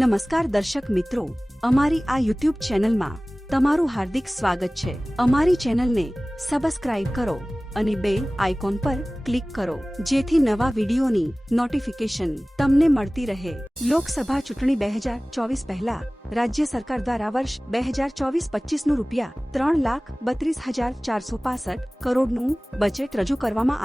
નમસ્કાર દર્શક મિત્રો, અમારી આ યુટ્યુબ ચેનલમાં તમારું હાર્દિક સ્વાગત છે. અમારી ચેનલને સબસ્ક્રાઇબ કરો અને બે આઇકોન પર ક્લિક કરો, જેથી નવા વિડીયોની નોટિફિકેશન તમને મળતી રહે. લોકસભા ચૂંટણી બે હજાર ચોવીસ પહેલા રાજ્ય સરકાર દ્વારા વર્ષ બે હજાર ચોવીસ પચીસનું રૂપિયા ત્રણ લાખ બત્રીસ હજાર ચારસો પાસઠ કરોડનું બજેટ રજૂ કરવામાં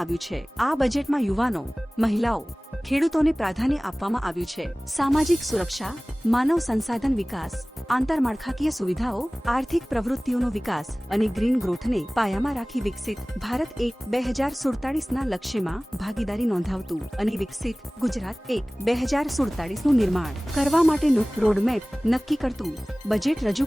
આવ્યું છે. આ બજેટમાં યુવાનો, મહિલાઓ ખેડૂતોને પ્રાધાન્ય આપવામાં આવ્યું છે. સામાજિક સુરક્ષા માનવ સંસાધન વિકાસ આંતરમાળખાકીય સુવિધાઓ, આર્થિક પ્રવૃત્તિઓનો વિકાસ અને ગ્રીન ગ્રોથને પાયામાં રાખી વિકસિત ભારત એક બે હજાર સુડતાલીસના લક્ષ્યમાં ભાગીદારી નોંધાવતું અને વિકસિત ગુજરાત એક બે હજાર સુડતાલીસનું નિર્માણ કરવા માટેનું રોડમેપ નક્કી કરતું બજેટ રજૂ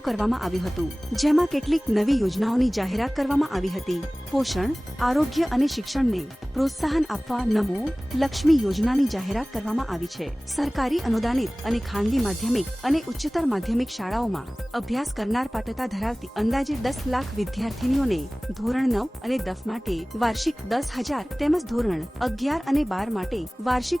કરવામાં આવ્યું હતું. જેમાં કેટલીક નવી યોજનાઓની જાહેરાત કરવામાં આવી હતી. પોષણ, આરોગ્ય અને શિક્ષણને પ્રોત્સાહન આપવા નમો લક્ષ્મી યોજનાની જાહેરાત કરવામાં આવી છે. સરકારી અનુદાનિત અને ખાનગી માધ્યમિક અને ઉચ્ચતર માધ્યમિક શાળાઓમાં અભ્યાસ કરનાર પાत्रતા ધરાવતી અંદાજે દસ લાખ વિદ્યાર્થીનીઓને ધોરણ નવ અને દસ માટે વાર્ષિક દસ હજાર તેમજ ધોરણ અગિયાર અને બાર માટે વાર્ષિક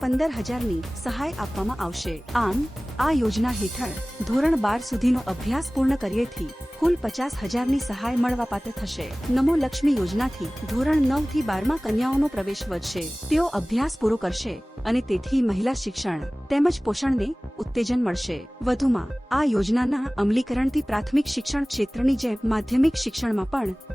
પંદર હજારની સહાય આપવામાં આવશે. આમ, આ યોજના હેઠળ ધોરણ બાર સુધીનો અભ્યાસ પૂર્ણ કર્યેથી કુલ પચાસ હજારની સહાય મળવાપાત્ર થશે. નમો લક્ષ્મી યોજનાથી ધોરણ નવથી બારમાં કન્યાઓનો પ્રવેશ વધશે. તેઓ અભ્યાસ પૂરો કરશે અને તેથી મહિલા શિક્ષણ તેમજ પોષણને ઉત્તેજન મળશે. વધુમાં, આ યોજનાના અમલીકરણથી પ્રાથમિક શિક્ષણ ક્ષેત્રની જેમ માધ્યમિક શિક્ષણમાં પણ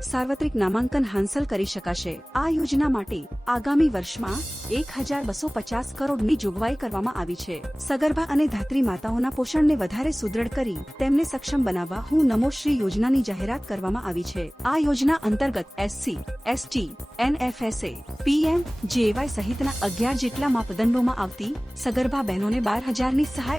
સાર્વત્રિક નામાંકન હાંસલ કરી શકાશે. આ યોજના માટે આગામી વર્ષમાં એક હજાર બસો પચાસ કરોડની જોગવાઈ કરવામાં આવી છે. સગર્ભા અને ધાત્રી માતાઓના પોષણને વધારે સુદૃઢ કરી તેમને સક્ષમ બનાવવા હું નમોશ્રી યોજનાની જાહેરાત કરવામાં આવી છે. આ યોજના અંતર્ગત SC ST NFSA PM JAY સહિતના અગિયાર જેટલા માપદંડોમાં આવતી સગર્ભા બહેનોને બાર હજારની સહાય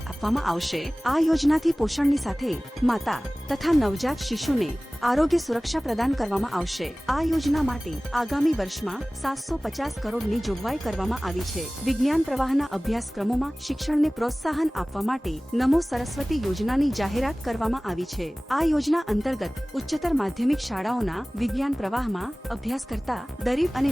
આપવામાં આવશે. આ યોજનાથી પોષણની સાથે માતા તથા નવજાત શિશુને આરોગ્ય સુરક્ષા પ્રદાન કરવામાં આવશે. આ યોજના માટે આગામી વર્ષમાં સાતસો પચાસ કરોડની જોગવાઈ કરવામાં આવી છે. વિજ્ઞાન પ્રવાહના અભ્યાસક્રમોમાં શિક્ષણને પ્રોત્સાહન આપવા માટે નમો સરસ્વતી યોજનાની જાહેરાત કરવામાં આવી છે. આ યોજના અંતર્ગત ઉચ્ચતર માધ્યમિક શાળાઓના વિજ્ઞાન પ્રવાહમાં અભ્યાસ કરતા ગરીબ અને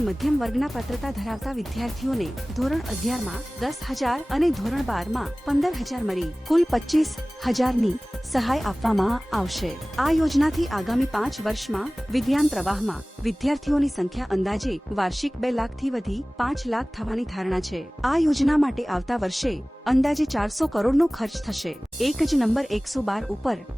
મધ્યમ વર્ગના પાત્રતા ધરાવતા વિદ્યાર્થીઓને ધોરણ અગિયારમાં દસ હજાર અને ધોરણ બારમાં પંદર હજાર મળી. કુલ પચીસ હજારની સહાય આપવામાં આવશે. આ યોજનાથી આગામી પાંચ વર્ષમાં વિજ્ઞાન પ્રવાહમાં વિદ્યાર્થીઓની સંખ્યા અંદાજે વાર્ષિક બે લાખથી વધી પાંચ લાખ થવાની ધારણા છે. આ યોજના માટે આવતા વર્ષે અંદાજે ચારસો કરોડનો ખર્ચ થશે. એક જ નંબર એકસો બાર ઉપર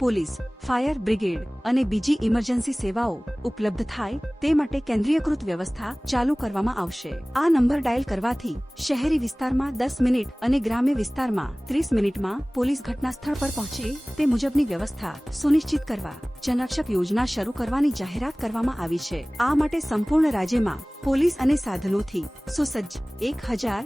પોલીસ, ફાયર બ્રિગેડ અને બીજી ઇમરજન્સી સેવાઓ ઉપલબ્ધ થાય તે માટે કેન્દ્રીયકૃત વ્યવસ્થા ચાલુ કરવામાં આવશે. આ નંબર ડાયલ કરવાથી શહેરી વિસ્તારમાં દસ મિનિટ અને ગ્રામ્ય વિસ્તારમાં ત્રીસ મિનિટમાં પોલીસ ઘટના સ્થળ પર પહોંચે તે મુજબની વ્યવસ્થા સુનિશ્ચિત કરવા જનરક્ષક યોજના શરૂ કરવાની જાહેરાત કરવામાં આવી છે. આ માટે સંપૂર્ણ રાજ્યમાં પોલીસ અને સાધનોથી સુસજ્જ એક હજાર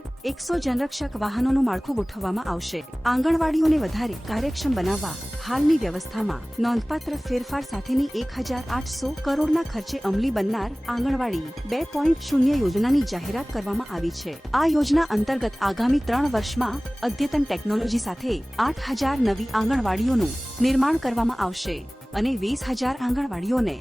એકસો જનરક્ષક વાહનોનું માળખું ગોઠવવામાં આવશે. આંગણવાડીઓને વધારે કાર્યક્ષમ બનાવવા હાલની વ્યવસ્થામાં નોંધપાત્ર ફેરફાર સાથેની એક હજાર આઠસો કરોડના ખર્ચે અમલી બનનાર આંગણવાડી બે પોઈન્ટ શૂન્ય યોજનાની જાહેરાત કરવામાં આવી છે. આ યોજના અંતર્ગત આગામી ત્રણ વર્ષમાં અદ્યતન ટેકનોલોજી સાથે આઠ હજાર નવી આંગણવાડીઓનું નિર્માણ કરવામાં આવશે. અને વીસ હજાર આંગણવાડીઓને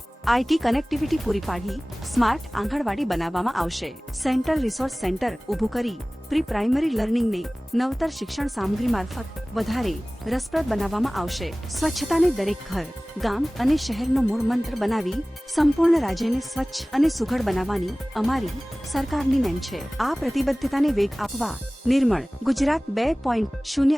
આઈટી કનેક્ટિવિટી પૂરી પાડી સ્માર્ટ આંગણવાડી બનાવવામાં આવશે. સેન્ટ્રલ રિસોર્સ સેન્ટર ઉભું કરી પ્રી પ્રાઇમરી લર્નિંગને નવતર શિક્ષણ સામગ્રી મારફત વધારે રસપ્રદ બનાવવામાં આવશે. સ્વચ્છતાને દરેક ઘર, ગામ અને શહેરનો મૂળ મંત્ર બનાવી સંપૂર્ણ રાજ્યને સ્વચ્છ અને સુઘડ બનાવવાની અમારી સરકારની નેમ છે. આ પ્રતિબદ્ધતાને વેગ આપવા નિર્મળ ગુજરાત બે પોઈન્ટ શૂન્ય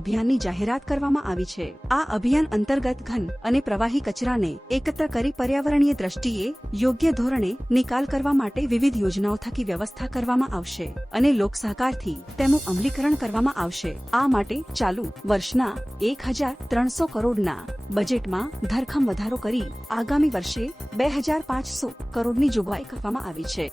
અભિયાનની જાહેરાત કરવામાં આવી છે. આ અભિયાન અંતર્ગત ઘન અને પ્રવાહી કચરાને એકત્ર કરી પર્યાવરણીય દ્રષ્ટિએ યોગ્ય ધોરણે નિકાલ કરવા માટે વિવિધ યોજનાઓ થકી વ્યવસ્થા કરવામાં આવશે અને લોક સહકારથી તેનું અમલીકરણ કરવામાં આવશે. આ માટે ચાલુ વર્ષના એક હજાર ત્રણસો કરોડના બજેટમાં ધરખમ વધારો કરી આગામી વર્ષે બે હજાર પાંચસો કરોડની જોગવાઈ કરવામાં આવી છે.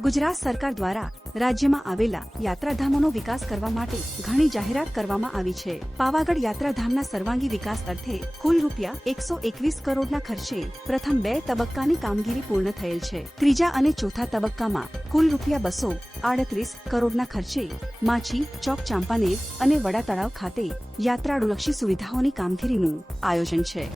ગુજરાત સરકાર દ્વારા રાજ્યમાં આવેલા યાત્રાધામોનો વિકાસ કરવા માટે ઘણી જાહેરાત કરવામાં આવી છે. પાવાગઢ યાત્રાધામના સર્વાંગી વિકાસ અર્થે કુલ રૂપિયા એકસો એકવીસ કરોડના ખર્ચે પ્રથમ બે તબક્કાની કામગીરી પૂર્ણ થયેલ છે. ત્રીજા અને ચોથા તબક્કામાં કુલ રૂપિયા બસો આડત્રીસ કરોડના ખર્ચે માછી, ચોક ચાંપાનેર અને વડા તળાવ ખાતે યાત્રાળુલક્ષી સુવિધાઓની કામગીરીનું આયોજન છે.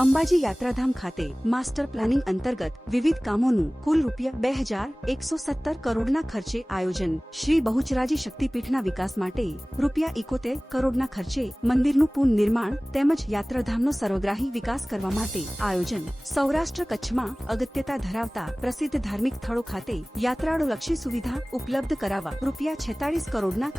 અંબાજી યાત્રાધામ ખાતે માસ્ટર પ્લાનિંગ અંતર્ગત વિવિધ કામોનું કુલ રૂપિયા બે હજાર એકસો સત્તર કરોડના ખર્ચે આયોજન. શ્રી બહુચરાજી શક્તિપીઠના વિકાસ માટે રૂપિયા ઇકોતેર કરોડના ખર્ચે મંદિરનું પુનઃનિર્માણ તેમજ યાત્રાધામનો સર્વગ્રાહી વિકાસ કરવા માટે આયોજન. સૌરાષ્ટ્ર કચ્છમાં અગત્યતા ધરાવતા પ્રસિદ્ધ ધાર્મિક સ્થળો ખાતે યાત્રાળુલક્ષી સુવિધા ઉપલબ્ધ કરાવવા રૂપિયા છેતાળીસ કરોડના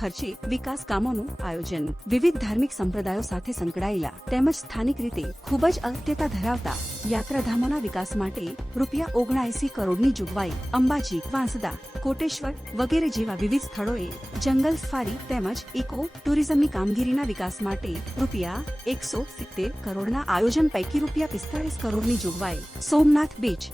ખર્ચે વિકાસ કામોનું આયોજન. વિવિધ ધાર્મિક સંપ્રદાયો સાથે સંકળાયેલા તેમજ સ્થાનિક રીતે ખૂબ જ અગત્યતા ધરાવતા યાત્રાધામોના વિકાસ માટે રૂપિયા ઓગણએસી કરોડની જોગવાઈ, અંબાજી, વાંસદા, કોટેશ્વર વગેરે જેવા વિવિધ સ્થળોએ જંગલ સફારી તેમજ ઇકો ટુરિઝમની કામગીરીના વિકાસ માટે રૂપિયા એકસો સિત્તેર કરોડના આયોજન પૈકી રૂપિયા પિસ્તાળીસ કરોડની જોગવાઈ. Somnath beach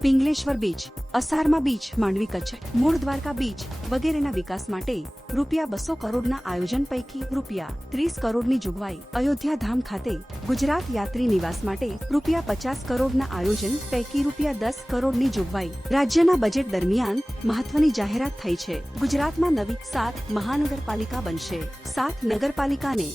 Pingleshwar beach, Asarma beach, Mandvi Kutch, Mul Dwarka beach વગેરેના વિકાસ માટે રૂપિયા બસો કરોડના આયોજન પૈકી રૂપિયા ત્રીસ કરોડની જોગવાઈ અયોધ્યા ધામ ખાતે ગુજરાત યાત્રી નિવાસ માટે રૂપિયા પચાસ કરોડના આયોજન પૈકી રૂપિયા દસ કરોડની જોગવાઈ રાજ્યના બજેટ દરમિયાન મહત્વની જાહેરાત થઈ છે. ગુજરાતમાં નવી સાત મહાનગરપાલિકા બનશે. સાત નગરપાલિકાને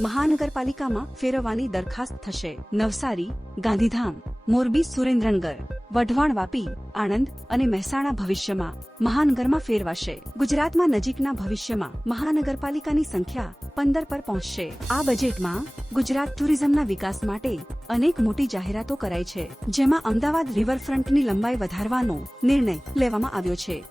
મહાનગરપાલિકામાં ફેરવવાની દરખાસ્ત થશે. નવસારી, ગાંધીધામ, મોરબી સુરેન્દ્રનગર વઢવાણ વાપી. આણંદ અને મહેસાણા ભવિષ્યમાં મહાનગરમાં ફેરવાશે. ગુજરાતમાં નજીકના ભવિષ્યમાં મહાનગરપાલિકાની સંખ્યા પંદર પર પહોંચશે. આ બજેટમાં ગુજરાત ટુરિઝમના વિકાસ માટે અનેક મોટી જાહેરાતો કરાઈ છે. જેમાં અમદાવાદ રિવરફ્રન્ટની લંબાઈ વધારવાનો નિર્ણય લેવામાં આવ્યો છે.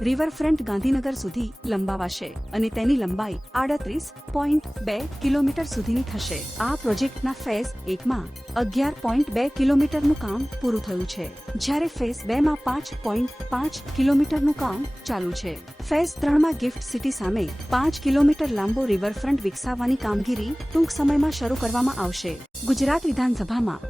રિવરફ્રન્ટ ગાંધીનગર સુધી લંબાવાશે અને તેની લંબાઈ આડત્રીસ પોઈન્ટ બે કિલોમીટર સુધીની થશે. આ પ્રોજેક્ટના ફેઝ એકમાં અગિયાર પોઈન્ટ બે કિલોમીટરનું કામ પૂરું થયું છે. જ્યારે ફેઝ બે માં પાંચ પોઈન્ટ પાંચ કિલોમીટરનું કામ ચાલુ છે. ફેઝ ત્રણમાં ગિફ્ટ સિટી સામે પાંચ કિલોમીટર લાંબો રિવરફ્રન્ટ વિકસાવવાની કામગીરી ટૂંક સમયમાં શરૂ કરવામાં આવશે. ગુજરાત વિધાનસભામાં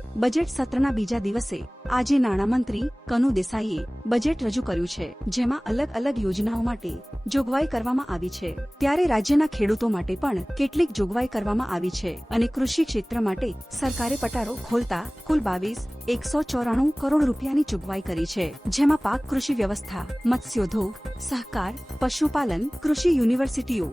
બજેટ સત્રના બીજા દિવસે આજે નાણામંત્રી કનુ દેસાઈએ બજેટ રજૂ કર્યું છે, જેમાં અલગ અલગ યોજનાઓ માટે જોગવાઈ કરવામાં આવી છે. ત્યારે રાજ્યના ખેડૂતો માટે પણ કેટલીક જોગવાઈ કરવામાં આવી છે અને કૃષિ ક્ષેત્ર માટે સરકારે પટારો ખોલતા કુલ બાવીસ, એકસો ચોરાણું કરોડ રૂપિયાની જોગવાઈ કરી છે, જેમાં પાક કૃષિ વ્યવસ્થા, મત્સ્યોદ્યોગ, સહકાર પશુપાલન, કૃષિ યુનિવર્સિટીઓ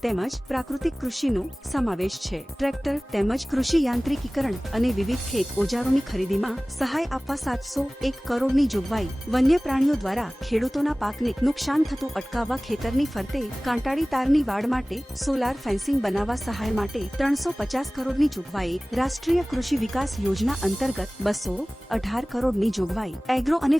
તેમજ પ્રાકૃતિક કૃષિનો સમાવેશ છે. ટ્રેક્ટર તેમજ કૃષિ યાંત્રિકીકરણ અને વિવિધ ખેત ઓજારોની ખરીદીમાં સહાય આપવા સાતસો એક કરોડની જોગવાઈ વન્ય પ્રાણીઓ દ્વારા ખેડૂતોના પાકને નુકસાન થતું અટકાવવા ખેતરની ફરતે કાંટાળી તારની વાડ માટે સોલાર ફેન્સિંગ બનાવવા સહાય માટે ત્રણસો પચાસ કરોડની જોગવાઈ રાષ્ટ્રીય કૃષિ વિકાસ યોજના અંતર્ગત બસો અઢાર કરોડની જોગવાઈ એગ્રો અને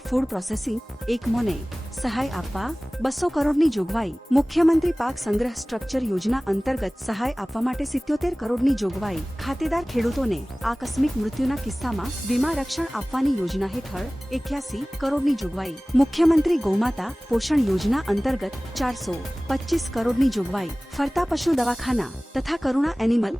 ફૂડ પ્રોસેસિંગ એકમોને સહાય આપવા બસો કરોડની જોગવાઈ મુખ્યમંત્રી પાક સંગ્રહ સ્ટ્રક્ચર યોજના અંતર્ગત સહાય આપવા માટે સિત્યોતેર કરોડની જોગવાઈ. ખાતેદાર ખેડૂતોને આકસ્મિક મૃત્યુના કિસ્સામાં વીમા રક્ષણ આપવાની યોજના હેઠળ એક્યાસી કરોડની જોગવાઈ. મુખ્યમંત્રી ગૌમાતા પોષણ યોજના અંતર્ગત ચારસો પચીસ કરોડની જોગવાઈ. ફરતા પશુ દવાખાના તથા કરુણા એનિમલ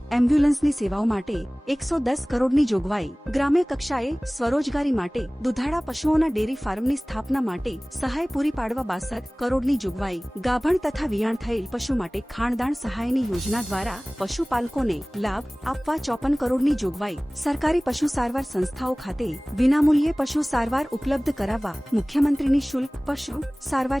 એમ્બ્યુલન્સની સેવાઓ માટે એકસો દસ કરોડની જોગવાઈ. ગ્રામ્ય કક્ષાએ સ્વરોજગારી માટે, દુધાળા પશુઓના ડેરી ફાર્મની સ્થાપના માટે સહાય પૂરી પાડવા બાસઠ કરોડની જોગવાઈ. ગાભણ તથા વિયાણ થયેલ પશુ માટે ખાણદાણ સહાયની યોજના દ્વારા પશુપાલકોને લાભ આપવા ચોપન કરોડની જોગવાઈ. સરકારી પશુ સારવાર સંસ્થાઓ ખાતે વિનામૂલ્યે પશુ સારવાર ઉપલબ્ધ કરાવવા મુખ્યમંત્રીની શુલ્ક પશુ સારવાર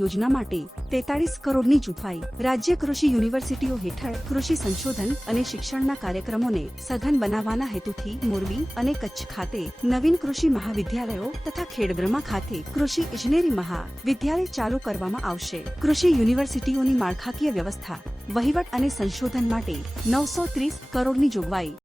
યોજના માટે તેતાળીસ કરોડની જોગવાઈ. રાજ્ય કૃષિ યુનિવર્સિટીઓ હેઠળ કૃષિ સંશોધન અને શિક્ષણના કાર્યક્રમોને સઘન બનાવવાના હેતુથી મોરબી અને કચ્છ ખાતે નવીન કૃષિ મહાવિદ્યાલયો તથા ખેડબ્રહ્મા ખાતે કૃષિ ઇજનેરી મહાવિદ્યાલય ચાલુ કરવામાં આવશે. કૃષિ યુનિવર્સિટીઓની માળખાકીય વ્યવસ્થા, વહીવટ અને સંશોધન માટે નવસો ત્રીસ કરોડની જોગવાઈ